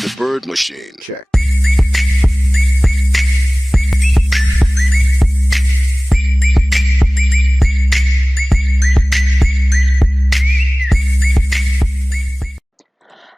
the bird machine. Check.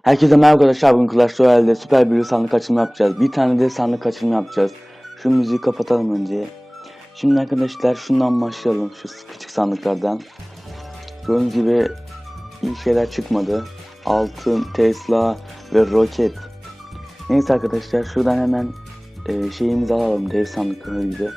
Herkese merhaba arkadaşlar bugün Clash Royale'de süper bir sandık açılımı yapacağız. Bir tane de sandık açılımı yapacağız. Şu müziği kapatalım önce. Şimdi arkadaşlar şundan başlayalım şu küçük sandıklardan. Gördüğünüz gibi iyi şeyler çıkmadı. Altın, Tesla ve roket. Neyse arkadaşlar şuradan hemen e, şeyimizi alalım dev sandıkları gibi.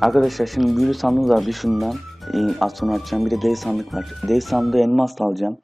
Arkadaşlar şimdi büyülü sandığımız var bir şundan. E, az sonra açacağım bir de dev sandık var. Dev sandığı elmas alacağım.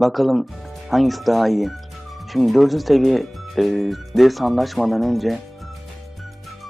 Bakalım hangisi daha iyi. Şimdi 4. seviye e, dev sandığı açmadan önce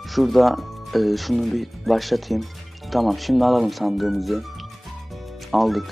şurada e, şunu bir başlatayım. Tamam şimdi alalım sandığımızı. Aldık.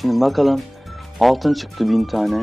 Şimdi bakalım altın çıktı 1000 tane.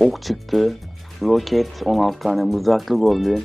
Ok çıktı. Roket 16 tane. Mızraklı goblin.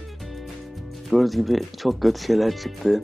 Gördüğünüz gibi çok kötü şeyler çıktı.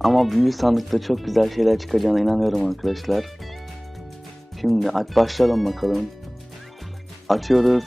Ama büyük sandıkta çok güzel şeyler çıkacağına inanıyorum arkadaşlar. Şimdi başlayalım bakalım. Açıyoruz.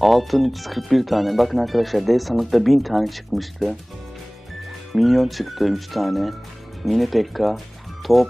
Altın 341 tane. Bakın arkadaşlar dev sandıkta 1000 tane çıkmıştı. Minyon çıktı 3 tane. Mini pekka, top,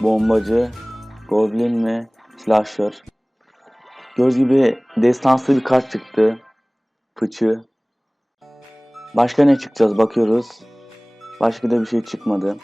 bombacı, goblin ve slasher. Gördüğünüz gibi destansı bir kart çıktı. Fıçı. Başka ne çıkacağız bakıyoruz. Başka da bir şey çıkmadı.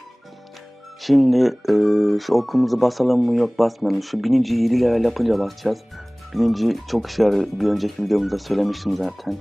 Şimdi e, şu okumuzu basalım mı yok basmayalım. Şu bininci 7 level yapınca basacağız. Bininci çok işe. Bir önceki videomuzda söylemiştim zaten.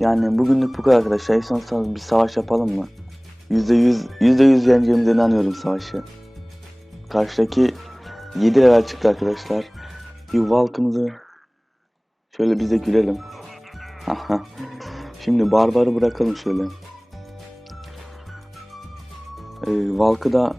Yani bugünlük bu kadar arkadaşlar. İstiyorsanız bir savaş yapalım mı? %100, %100 yeneceğimize inanıyorum savaşı. Karşıdaki 7 level çıktı arkadaşlar. Bir Valk'ımızı şöyle bize gülelim. Şimdi barbarı bırakalım şöyle. Ee, Valk'ı da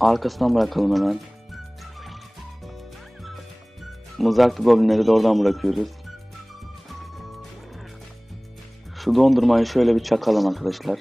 arkasından bırakalım hemen. Mızraklı goblinleri de oradan bırakıyoruz. Şu dondurmayı şöyle bir çakalım arkadaşlar.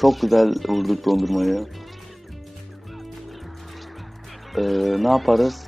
Çok güzel vurduk dondurmayı. Ee, ne yaparız?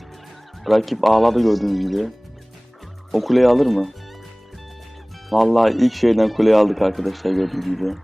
Rakip ağladı gördüğünüz gibi. O kuleyi alır mı? Vallahi ilk şeyden kuleyi aldık arkadaşlar gördüğünüz gibi.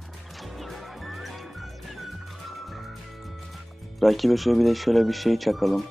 Rakibe şöyle bir de şöyle bir şey çakalım.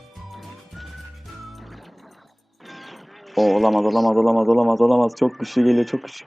O olamaz olamaz olamaz olamaz olamaz çok güçlü geliyor çok güçlü.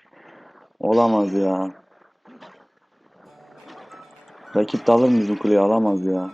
Olamaz ya. Rakip de alır mı bizim kuleyi alamaz ya.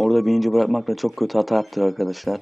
Orada birinci bırakmakla çok kötü hata yaptık arkadaşlar.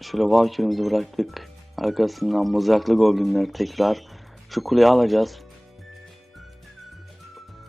Şöyle Valkyrie'mizi bıraktık. Arkasından mızraklı goblinler tekrar. Şu kuleyi alacağız.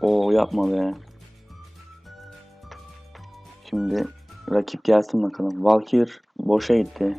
O yapmadı ya. Şimdi rakip gelsin bakalım. Valkyr boşa gitti.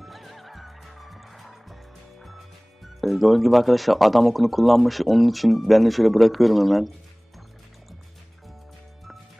Ee, gördüğünüz gibi arkadaşlar adam okunu kullanmış. Onun için ben de şöyle bırakıyorum hemen.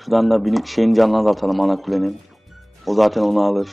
Şuradan da bir şeyin canını azaltalım ana kulenin. O zaten onu alır.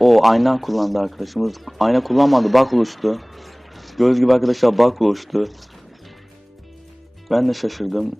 O ayna kullandı arkadaşımız. Ayna kullanmadı. Bak oluştu. Göz gibi arkadaşlar bak oluştu. Ben de şaşırdım.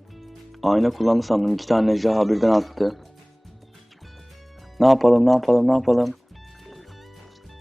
Ayna kullandı sandım. İki tane ejderha birden attı. Ne yapalım ne yapalım ne yapalım.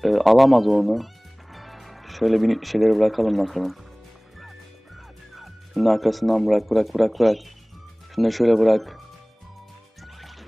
Ee, alamaz onu. Şöyle bir şeyleri bırakalım bakalım. Şunun arkasından bırak bırak bırak bırak. Şunu da şöyle bırak.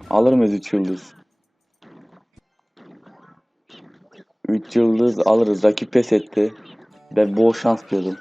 Alır mıyız 3 yıldız? 3 yıldız alırız. Rakip pes etti. Ben bol şans diyordum.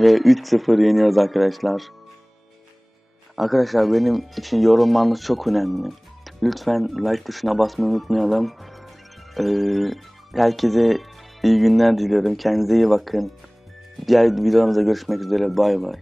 Ve 3-0 yeniyoruz arkadaşlar. Arkadaşlar benim için yorumlarınız çok önemli. Lütfen like tuşuna basmayı unutmayalım. Ee, herkese iyi günler diliyorum. Kendinize iyi bakın. Diğer videolarımızda görüşmek üzere. Bay bay.